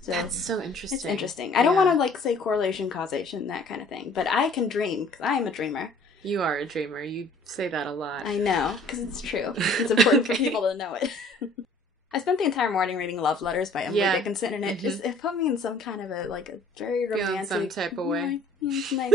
So That's so interesting. it's interesting. I don't want to like say correlation, causation, that kind of thing, but I can dream because I am a dreamer. You are a dreamer. You say that a lot. I know because it's true. It's important for people to know it. I spent the entire morning reading love letters by Emily Yeah. Dickinson, and it Mhm. just it put me in some kind of a like a very romantic, some type of way. Yeah, it's nice.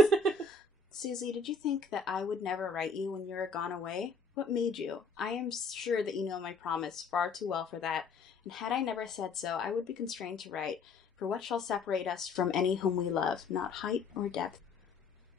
Susie, did you think that I would never write you when you were gone away? What made you? I am sure that you know my promise far too well for that, and had I never said so, I would be constrained to write. For what shall separate us from any whom we love? Not height or depth.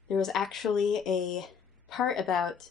There was actually a part about,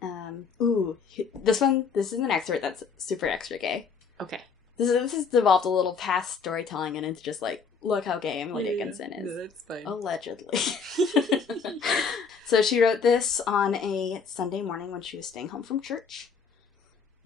um, ooh, this one, this is an excerpt that's super extra gay. Okay. This, is, this has devolved a little past storytelling and it's just like, look how gay Emily Dickinson is. that's fine. Allegedly. so she wrote this on a Sunday morning when she was staying home from church.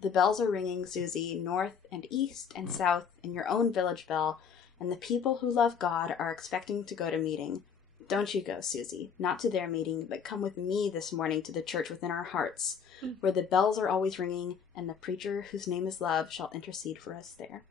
The bells are ringing, Susie, north and east and south in your own village bell, and the people who love God are expecting to go to meeting. Don't you go, Susie, not to their meeting, but come with me this morning to the church within our hearts, Mm. where the bells are always ringing, and the preacher whose name is love shall intercede for us there.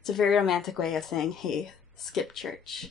It's a very romantic way of saying, hey, skip church.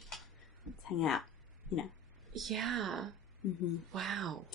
Let's hang out. You know. Yeah. Mm-hmm. Wow.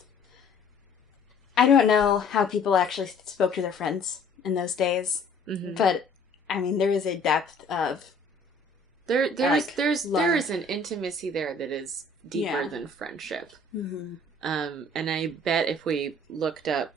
I don't know how people actually spoke to their friends in those days, Mm-hmm. but I mean, there is a depth of There, there's, Like, there's, love. there is an intimacy there that is deeper Yeah. than friendship. mm-hmm. Um, and I bet if we looked up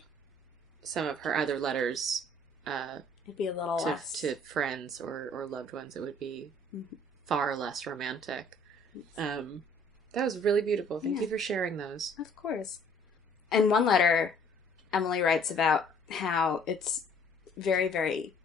some of her other letters uh, it'd be a little to, less. to friends or, or loved ones, it would be Mhm. far less romantic. Um, that was really beautiful. Thank Yeah. you for sharing those. Of course. And one letter, Emily writes about how it's very, very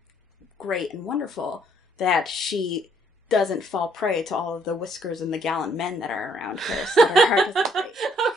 great and wonderful that she doesn't fall prey to all of the whiskers and the gallant men that are around her, so her heart doesn't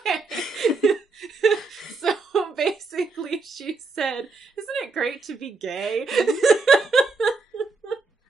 okay. so basically, she said, Isn't it great to be gay?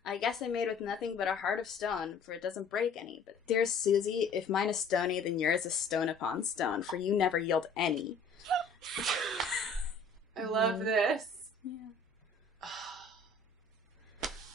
I guess I made with nothing but a heart of stone, for it doesn't break any. But dear Susie, if mine is stony, then yours is stone upon stone, for you never yield any. I love this. Yeah.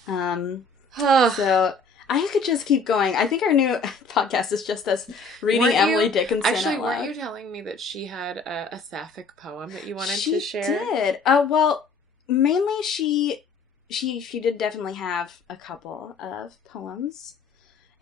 Um, so I could just keep going. I think our new podcast is just us reading Weren't Emily you- Dickinson. Actually, out weren't loud. you telling me that she had a, a sapphic poem that you wanted she to share? did. Uh, well, mainly she she she did definitely have a couple of poems,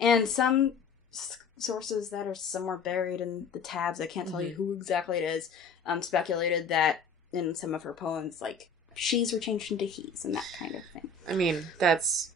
and some s- sources that are somewhere buried in the tabs. I can't tell you Mhm. who exactly it is. Um, speculated that in some of her poems, like she's were changed into he's and that kind of thing. I mean, that's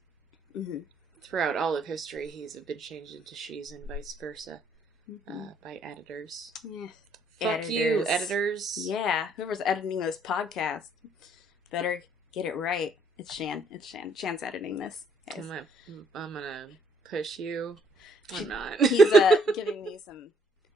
Mm-hmm. throughout all of history, He's have been changed into she's and vice versa Mm-hmm. uh, by editors. yeah. Fuck you, editors. Yeah, whoever's editing this podcast better get it right. It's Shan. It's Shan. Shan's editing this. guys. I'm gonna, I'm gonna push you. I'm not. He's uh, giving me some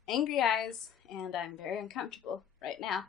angry eyes, and I'm very uncomfortable right now.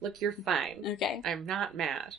Look, you're fine. Okay. I'm not mad.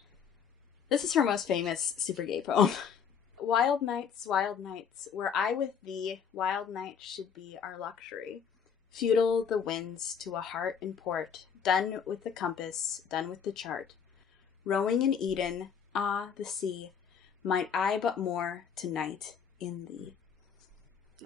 This is her most famous super gay poem. Wild nights, wild nights, where I with thee, wild nights should be our luxury. Futile the winds to a heart in port, done with the compass, done with the chart. Rowing in Eden, ah, the sea, might I but moor tonight in thee.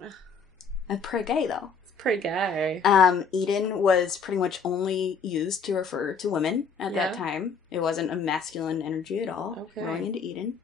Pretty gay though. It's pretty gay. Um, Eden was pretty much only used to refer to women at that time. It wasn't a masculine energy at all. Okay. Into Eden,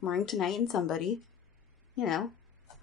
mooring tonight in somebody, you know.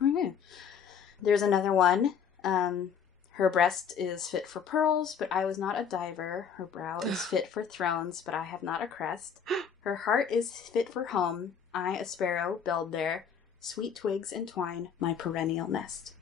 Okay. There's another one. Um, her breast is fit for pearls, but I was not a diver. Her brow is fit for thrones, but I have not a crest. Her heart is fit for home. I, a sparrow, build there. Sweet twigs entwine my perennial nest.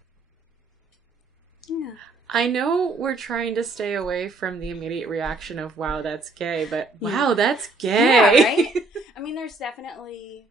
Yeah. I know we're trying to stay away from the immediate reaction of "Wow, that's gay," but Yeah. wow, that's Yeah, gay. right? I mean, there's definitely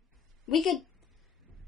we could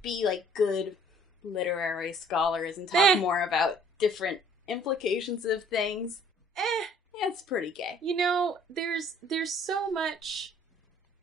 be like good literary scholars and talk Eh. more about different implications of things. Eh, it's pretty gay. you know, there's there's so much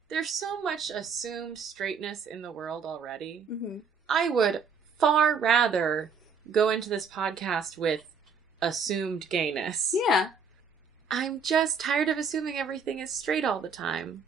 there's so much assumed straightness in the world already. Mm-hmm. I would far rather go into this podcast with assumed gayness. Yeah. I'm just tired of assuming everything is straight all the time.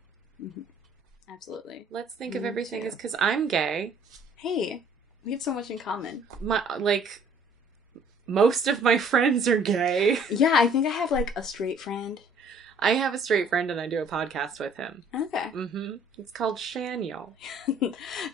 Absolutely. Let's think of everything too. as because I'm gay. Hey, we have so much in common. My like most of my friends are gay. Yeah, I think I have like a straight friend. I have a straight friend and I do a podcast with him. Okay. Mm-hmm. It's called Shaniel. you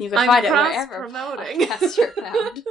can I'm find it wherever promoting. podcasts are found.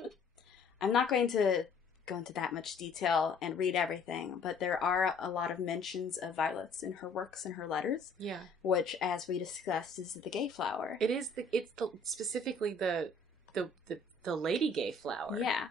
I'm not going to go into that much detail and read everything, but there are a lot of mentions of violets in her works and her letters, Yeah. which, as we discussed, is the gay flower. It is the it's the specifically the the the, the lady gay flower. Yeah.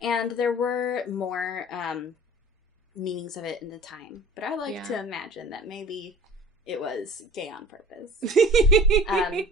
And there were more um, meanings of it in the time, but I like Yeah. to imagine that maybe it was gay on purpose. um,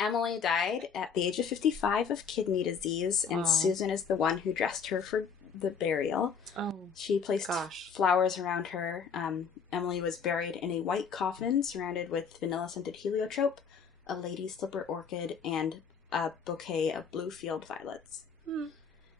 Emily died at the age of 55 of kidney disease, and Aw. Susan is the one who dressed her for the burial. oh She placed Gosh. flowers around her. Um, Emily was buried in a white coffin surrounded with vanilla scented heliotrope, a lady slipper orchid, and a bouquet of blue field violets. Hmm.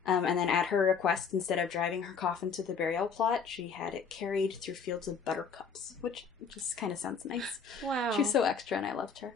Um, and then, at her request, instead of driving her coffin to the burial plot, she had it carried through fields of buttercups, which just kind of sounds nice. wow. She's so extra, and I loved her.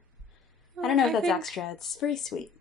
I don't know if that's think- extra. It's very sweet.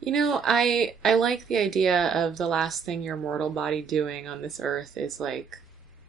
You know, I I like the idea of the last thing your mortal body doing on this earth is like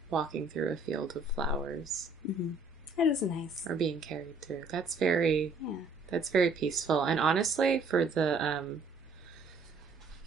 walking through a field of flowers Mm-hmm. That is nice. or being carried through. That's very Yeah. that's very peaceful. And honestly, for the um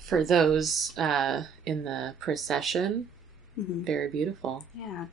for those uh in the procession, hmm very beautiful. Yeah.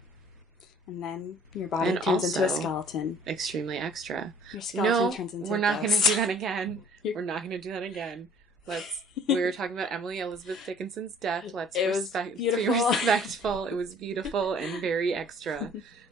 And then your body And turns into a skeleton. Extremely extra. Your skeleton no, turns into we're not going to do that again. we're not going to do that again. Let's. We were talking about Emily Elizabeth Dickinson's death. Let's It was respect, be respectful. It was beautiful and very extra.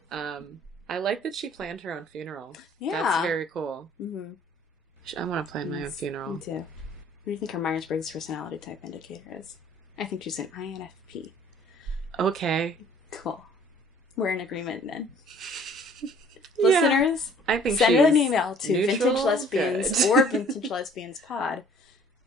Um, I like that she planned her own funeral. Yeah. That's very cool. Mm-hmm. I want to plan my own funeral. Me too. What do you think her Myers Briggs personality type indicator is? I think she's an INFP. Okay. Cool. We're in agreement then. Yeah. Listeners, I think send an email to neutral, vintage lesbians or vintage lesbians pod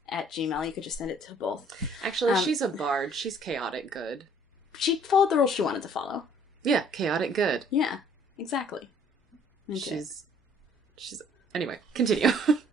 at gmail. You could just send it to both. Actually, um, she's a bard. She's chaotic good. She followed the rules she wanted to follow. Yeah, chaotic good. Yeah, exactly. Too. She's she's anyway. Continue.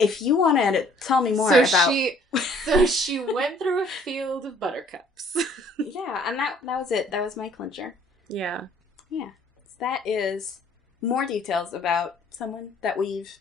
If you want to tell me more so about she so she went through a field of buttercups. yeah, and that that was it. That was my clincher. yeah. Yeah, so that is more details about someone that we've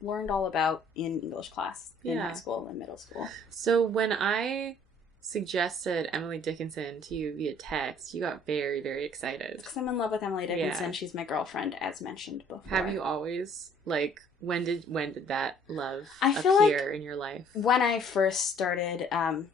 learned all about in English class in Yeah. high school and middle school. So when I suggested Emily Dickinson to you via text, you got very very excited. Because I'm in love with Emily Dickinson. Yeah. She's my girlfriend, as mentioned before. Have you always like when did when did that love I feel like- appear in your life? When I first started um,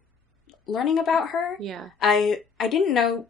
learning about her, Yeah. I I didn't know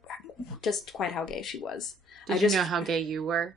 just quite how gay she was. Did I you just- know how gay you were?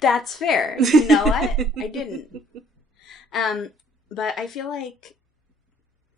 That's fair. You know what? I didn't. Um, but I feel like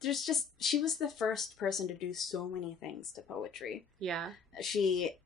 there's just she was the first person to do so many things to poetry. Yeah. She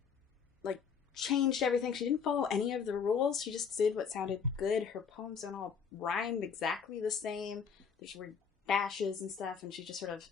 changed everything. She didn't follow any of the rules. She just did what sounded good. Her poems don't all rhyme exactly the same. There's weird dashes and stuff, and she just sort of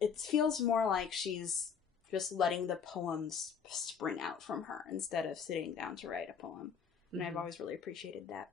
it feels more like she's just letting the poems spring out from her instead of sitting down to write a poem. And I've Mhm. always really appreciated that.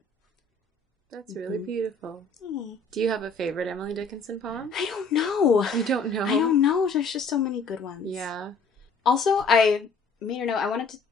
That's really Mhm. beautiful. Do you have a favorite Emily Dickinson poem? I don't know. You don't know. I don't know. There's just so many good ones. Yeah. Also, I made a note. I wanted to t-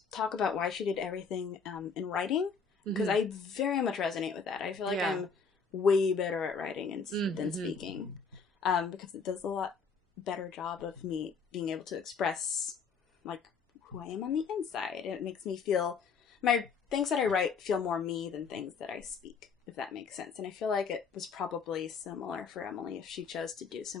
talk about why she did everything um, in writing because Mhm. I very much resonate with that. I feel like Yeah. I'm way better at writing and, Mhm. than speaking um, because it does a lot better job of me being able to express like who I am on the inside. It makes me feel my things that I write feel more me than things that I speak, if that makes sense. And I feel like it was probably similar for Emily if she chose to do so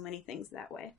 many things that way.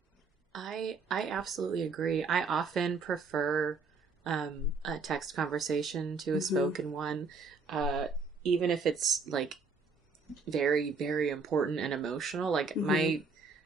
I I absolutely agree. I often prefer um, a text conversation to a Mhm. spoken one, uh, even if it's like very very important and emotional. Like Mhm. my,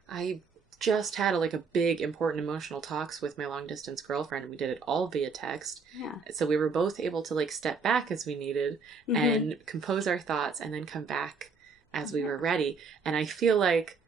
I just had a, like a big important emotional talks with my long distance girlfriend, and we did it all via text. Yeah. So we were both able to like step back as we needed Mhm. and compose our thoughts and then come back as we were ready. And I feel like,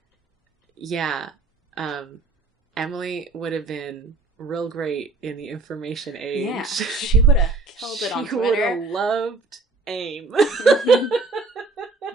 yeah, um, Emily would have been real great in the information age. Yeah, she would have killed it on She would Twitter. have loved AIM.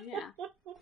yeah.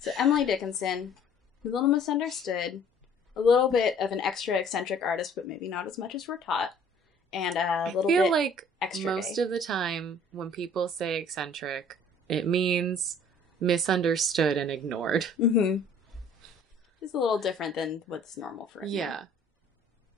So Emily Dickinson, a little misunderstood, a little bit of an extra eccentric artist, but maybe not as much as we're taught, and a I little feel bit like extra most gay. of the time when people say eccentric, it means misunderstood and ignored. hmm It's a little different than what's normal for us. Yeah.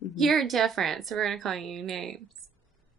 Mhm. You're different, so we're gonna call you names.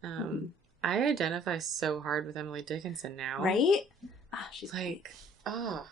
Um, I identify so hard with Emily Dickinson now. right? Ah, she's Like, oh.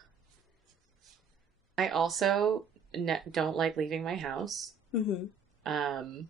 I also ne- don't like leaving my house. hmm Um,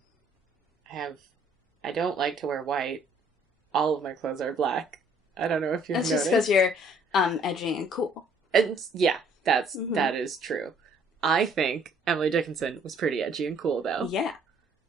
I have, I don't like to wear white. All of my clothes are black. I don't know if you've That's just noticed. because you're um edgy and cool. And yeah, that's Mhm. that is true. I think Emily Dickinson was pretty edgy and cool though. Yeah.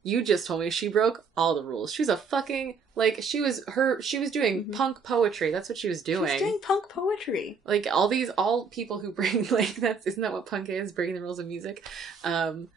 You just told me she broke all the rules. She's a fucking like she was her she was doing Mhm. punk poetry. That's what she was doing. She's doing punk poetry. like all these all people who bring like that's isn't that what punk is breaking the rules of music um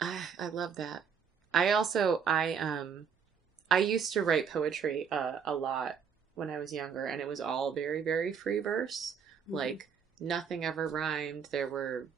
i i love that i also i um i used to write poetry uh, a lot when i was younger and it was all very very free verse Mm-hmm. like nothing ever rhymed there were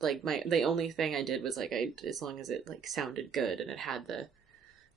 like my the only thing i did was like i as long as it like sounded good and it had the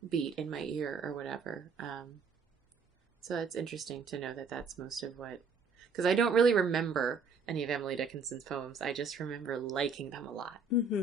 beat in my ear or whatever um so it's interesting to know that that's most of what because I don't really remember any of Emily Dickinson's poems. I just remember liking them a lot. hmm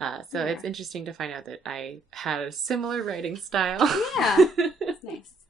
Uh, so Yeah. it's interesting to find out that I had a similar writing style. Yeah. That's nice.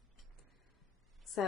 So,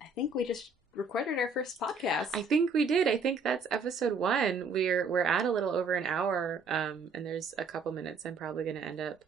I think we just recorded our first podcast. I think we did. I think that's episode one. We're we're at a little over an hour, um, and there's a couple minutes I'm probably going to end up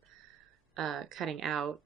uh, cutting out.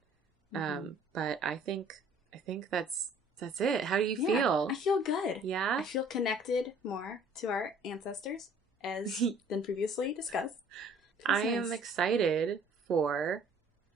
Mhm. Um, but I think I think that's that's it. How do you Yeah, feel? I feel good. Yeah. I feel connected more to our ancestors, as than previously discussed. I am excited for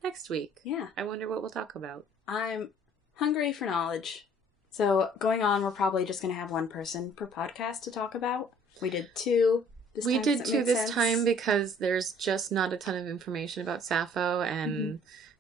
next week. Yeah. I wonder what we'll talk about. I'm hungry for knowledge. So going on, we're probably just going to have one person per podcast to talk about. We did two. This we time. did Does that too make this sense? time because there's just not a ton of information about Sappho, and Mm-hmm.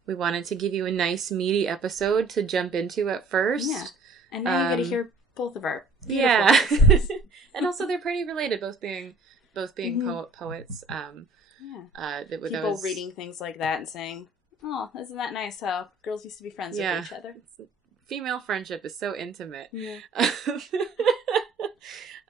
we wanted to give you a nice meaty episode to jump into at first. Yeah. and now you get um, to hear both of our Yeah. and also they're pretty related, both being both being Mhm. po- poets. Um, yeah. uh, that, People was- reading things like that and saying, "Oh, isn't that nice how girls used to be friends Yeah. with each other?" Female friendship is so intimate. Yeah.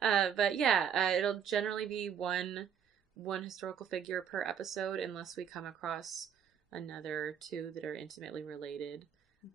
uh, but yeah, uh, it'll generally be one one historical figure per episode, unless we come across another two that are intimately related,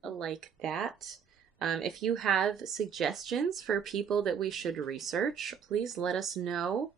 like that. Um, if you have suggestions for people that we should research, please let us know.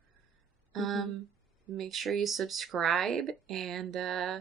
Um, Make sure you subscribe, and uh,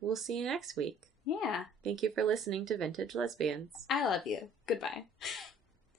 we'll see you next week. Yeah. Thank you for listening to Vintage Lesbians. I love you. Goodbye.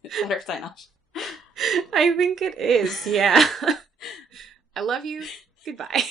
better sign off? I think it is, yeah. I love you. Goodbye.